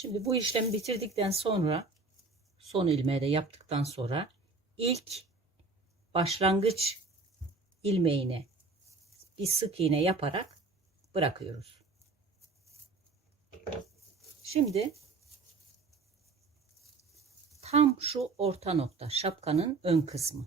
Şimdi bu işlemi bitirdikten sonra son ilmeği de yaptıktan sonra ilk başlangıç ilmeğine bir sık iğne yaparak bırakıyoruz. Şimdi tam şu orta nokta şapkanın ön kısmı.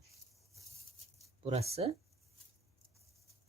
Burası.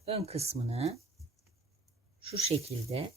Ön kısmını şu şekilde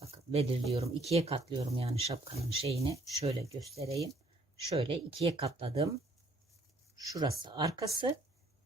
bakın belirliyorum. ikiye katlıyorum yani şapkanın şeyini. Şöyle göstereyim. Şöyle ikiye katladım. Şurası arkası.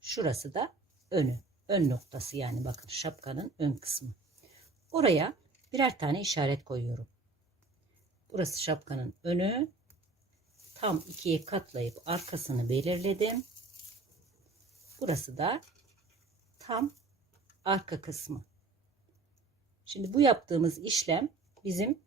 Şurası da önü. Ön noktası yani bakın şapkanın ön kısmı. Oraya birer tane işaret koyuyorum. Burası şapkanın önü. Tam ikiye katlayıp arkasını belirledim. Burası da tam arka kısmı. Şimdi bu yaptığımız işlem bizim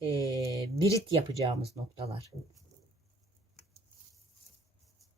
eee, birit yapacağımız noktalar.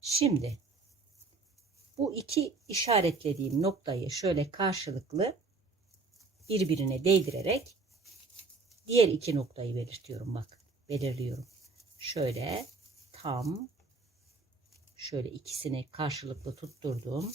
Şimdi bu iki işaretlediğim noktayı şöyle karşılıklı birbirine değdirerek diğer iki noktayı belirtiyorum bak belirliyorum. Şöyle tam şöyle ikisini karşılıklı tutturdum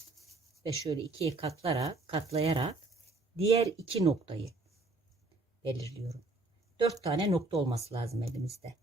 ve şöyle ikiye katlayarak katlayarak diğer iki noktayı belirliyorum. Dört tane nokta olması lazım elimizde.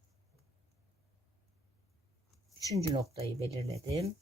Üçüncü noktayı belirledim.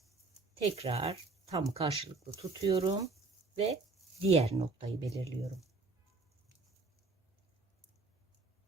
Tekrar tam karşılıklı tutuyorum ve diğer noktayı belirliyorum.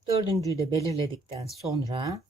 Dördüncüyü de belirledikten sonra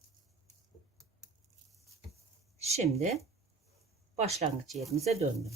şimdi başlangıç yerimize döndüm.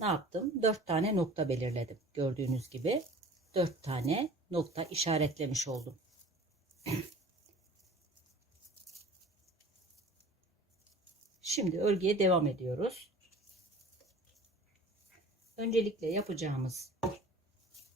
Ne yaptım? Dört tane nokta belirledim. Gördüğünüz gibi dört tane nokta işaretlemiş oldum. Şimdi örgüye devam ediyoruz. Öncelikle yapacağımız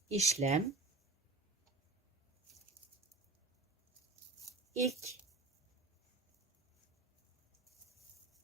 işlem ilk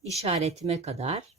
işaretime kadar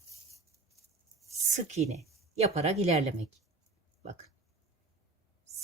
sık iğne yaparak ilerlemek.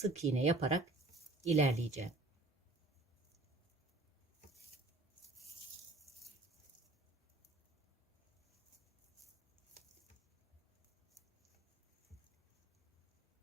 Sık iğne yaparak ilerleyeceğim.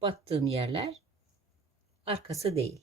Battığım yerler arkası değil.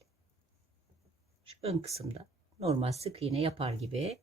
Şu ön kısımda normal sık iğne yapar gibi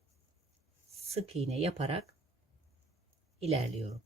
sık iğne yaparak ilerliyorum.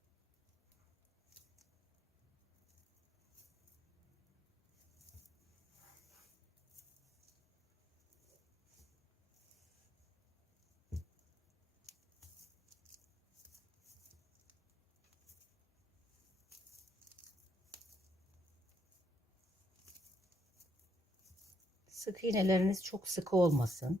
Sık iğneleriniz çok sıkı olmasın.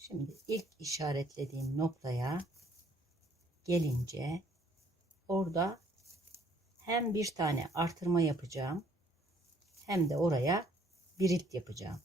Şimdi ilk işaretlediğim noktaya gelince orada hem bir tane artırma yapacağım hem de oraya birilt yapacağım.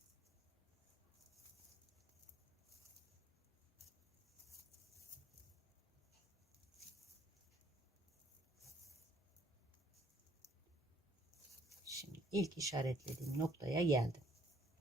Şimdi ilk işaretlediğim noktaya geldim.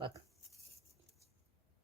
Bakın.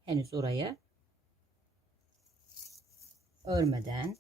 Henüz oraya örmeden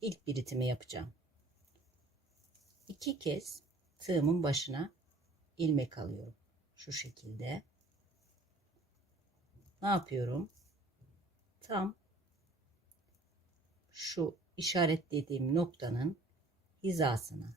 ilk biritimi yapacağım. İki kez tığımın başına ilmek alıyorum. Şu şekilde. Ne yapıyorum? Tam şu işaretlediğim noktanın hizasına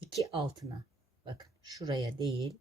iki altına bakın şuraya değil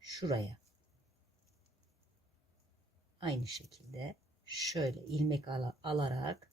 şuraya aynı şekilde şöyle ilmek ala- alarak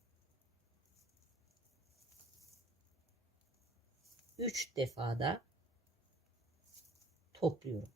3 defada topluyorum.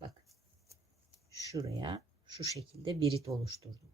Bak. Şuraya şu şekilde birit oluşturdum.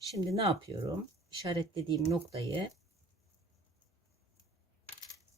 Şimdi ne yapıyorum? İşaretlediğim noktayı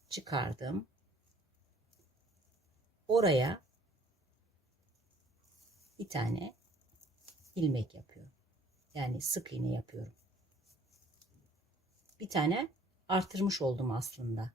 çıkardım. Oraya bir tane ilmek yapıyorum. Yani sık iğne yapıyorum. Bir tane artırmış oldum aslında.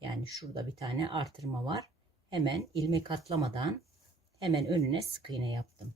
Yani şurada bir tane artırma var. Hemen ilmek atlamadan hemen önüne sık iğne yaptım.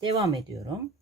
Devam ediyorum.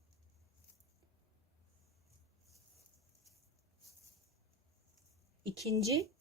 İkinci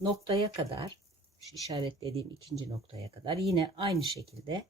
noktaya kadar şu işaretlediğim ikinci noktaya kadar yine aynı şekilde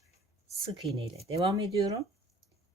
sık iğne ile devam ediyorum.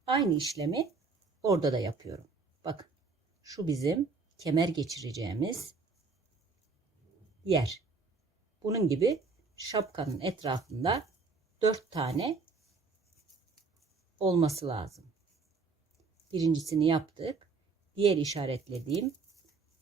Aynı işlemi orada da yapıyorum. Bakın şu bizim kemer geçireceğimiz yer. Bunun gibi şapkanın etrafında dört tane olması lazım. Birincisini yaptık. Diğer işaretlediğim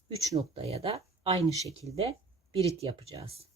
3 noktaya da aynı şekilde birit yapacağız.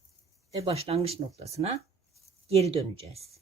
Ve başlangıç noktasına geri döneceğiz.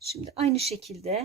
Şimdi aynı şekilde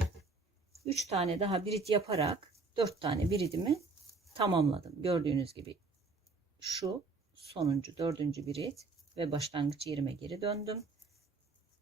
3 tane daha birit yaparak 4 tane biritimi tamamladım. Gördüğünüz gibi şu sonuncu dördüncü birit ve başlangıç yerime geri döndüm.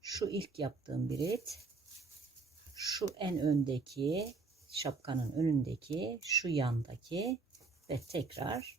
Şu ilk yaptığım birit, şu en öndeki, şapkanın önündeki, şu yandaki ve tekrar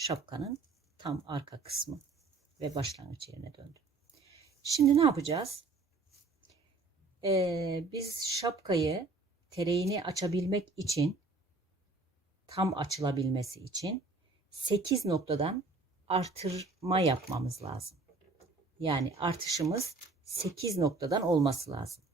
şapkanın tam arka kısmı ve başlangıç yerine döndüm. Şimdi ne yapacağız? Ee, biz şapkayı tereini açabilmek için tam açılabilmesi için 8 noktadan artırma yapmamız lazım. Yani artışımız 8 noktadan olması lazım.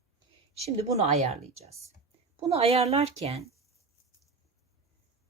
Şimdi bunu ayarlayacağız. Bunu ayarlarken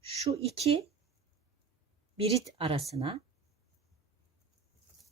şu iki birit arasına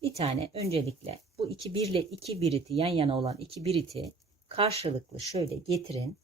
bir tane öncelikle bu iki bir ile iki biriti yan yana olan iki biriti karşılıklı şöyle getirin.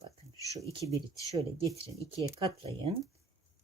Bakın şu iki biriti şöyle getirin ikiye katlayın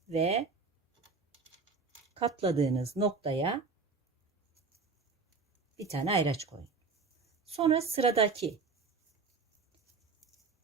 ve katladığınız noktaya bir tane ayraç koyun. Sonra sıradaki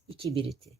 iki biriti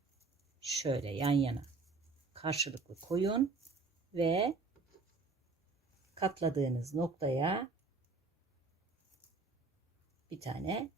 şöyle yan yana karşılıklı koyun ve katladığınız noktaya bir tane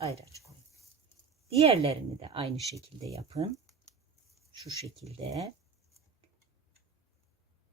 ayraç koyun. Diğerlerini de aynı şekilde yapın. Şu şekilde.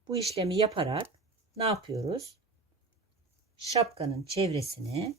Bu işlemi yaparak ne yapıyoruz? Şapkanın çevresini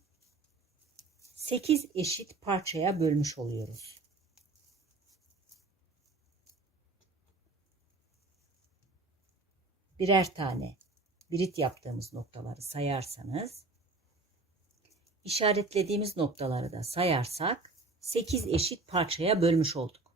8 eşit parçaya bölmüş oluyoruz. Birer tane birit yaptığımız noktaları sayarsanız işaretlediğimiz noktaları da sayarsak 8 eşit parçaya bölmüş olduk.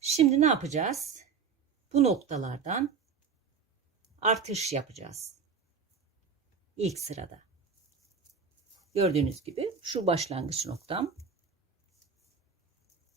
Şimdi ne yapacağız? Bu noktalardan artış yapacağız. İlk sırada. Gördüğünüz gibi şu başlangıç noktam.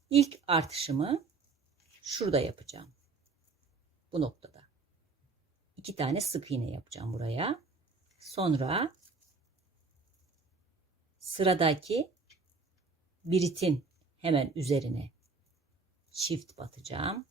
İlk artışımı şurada yapacağım. Bu noktada. İki tane sık iğne yapacağım buraya. Sonra sıradaki biritin hemen üzerine çift batacağım.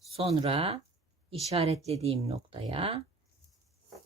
Sonra işaretlediğim noktaya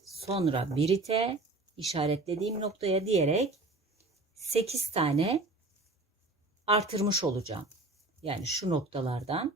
sonra birite işaretlediğim noktaya diyerek 8 tane artırmış olacağım. Yani şu noktalardan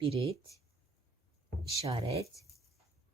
birit, işaret,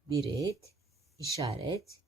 birit, işaret,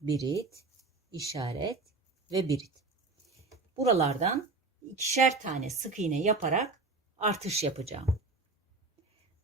birit, işaret ve birit. Buralardan ikişer tane sık iğne yaparak artış yapacağım.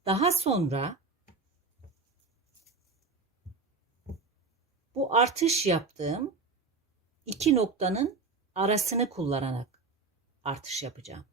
Daha sonra bu artış yaptığım iki noktanın arasını kullanarak artış yapacağım.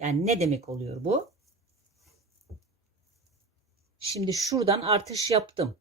Yani ne demek oluyor bu? Şimdi şuradan artış yaptım.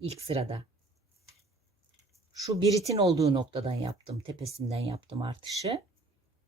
İlk sırada. Şu biritin olduğu noktadan yaptım. Tepesinden yaptım artışı.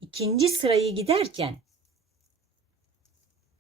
İkinci sırayı giderken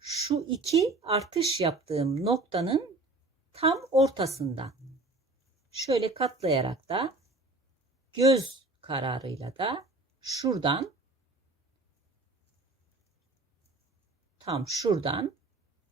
şu iki artış yaptığım noktanın tam ortasından şöyle katlayarak da göz kararıyla da şuradan tam şuradan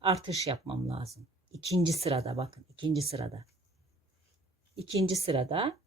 artış yapmam lazım. İkinci sırada bakın ikinci sırada. İkinci sırada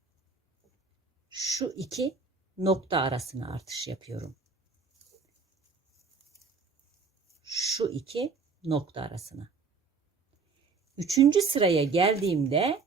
şu iki nokta arasına artış yapıyorum. Şu iki nokta arasına. Üçüncü sıraya geldiğimde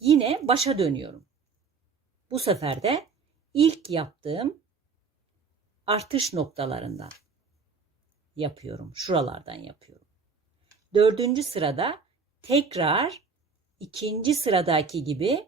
yine başa dönüyorum. Bu sefer de ilk yaptığım artış noktalarından yapıyorum. Şuralardan yapıyorum. Dördüncü sırada tekrar ikinci sıradaki gibi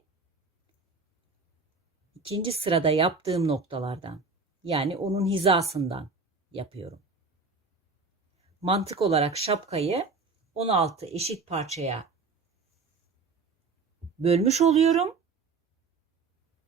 ikinci sırada yaptığım noktalardan yani onun hizasından yapıyorum. Mantık olarak şapkayı 16 eşit parçaya bölmüş oluyorum.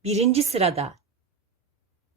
Birinci sırada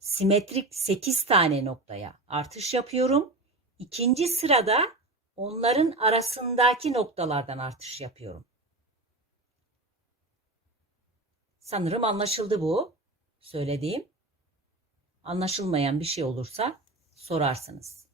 simetrik 8 tane noktaya artış yapıyorum. İkinci sırada onların arasındaki noktalardan artış yapıyorum. Sanırım anlaşıldı bu söylediğim. Anlaşılmayan bir şey olursa sorarsınız.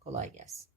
Kolay gelsin.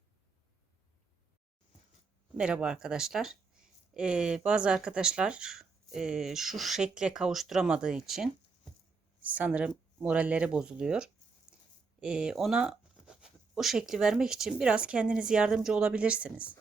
Merhaba arkadaşlar. Ee, bazı arkadaşlar e, şu şekle kavuşturamadığı için sanırım moralleri bozuluyor. Ee, ona o şekli vermek için biraz kendiniz yardımcı olabilirsiniz.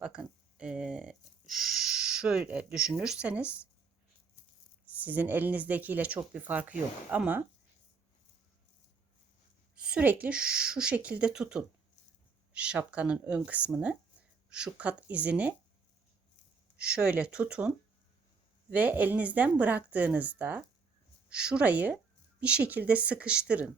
Bakın e, şöyle düşünürseniz sizin elinizdekiyle çok bir farkı yok ama sürekli şu şekilde tutun şapkanın ön kısmını şu kat izini şöyle tutun ve elinizden bıraktığınızda şurayı bir şekilde sıkıştırın.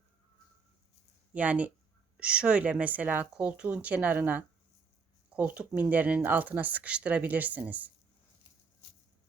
Yani şöyle mesela koltuğun kenarına koltuk minderinin altına sıkıştırabilirsiniz.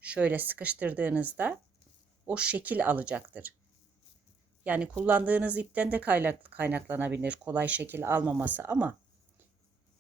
Şöyle sıkıştırdığınızda o şekil alacaktır. Yani kullandığınız ipten de kaynak, kaynaklanabilir kolay şekil almaması ama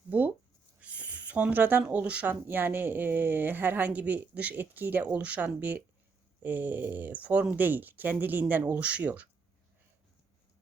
bu sonradan oluşan yani e, herhangi bir dış etkiyle oluşan bir e, form değil. Kendiliğinden oluşuyor.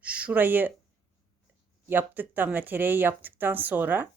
Şurayı yaptıktan ve tereyi yaptıktan sonra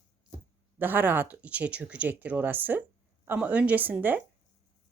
daha rahat içe çökecektir orası. Ama öncesinde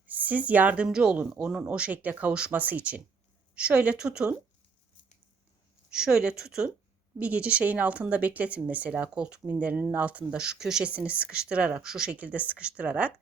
siz yardımcı olun onun o şekle kavuşması için. Şöyle tutun. Şöyle tutun. Bir gece şeyin altında bekletin mesela koltuk minderinin altında şu köşesini sıkıştırarak şu şekilde sıkıştırarak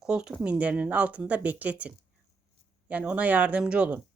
koltuk minderinin altında bekletin. Yani ona yardımcı olun.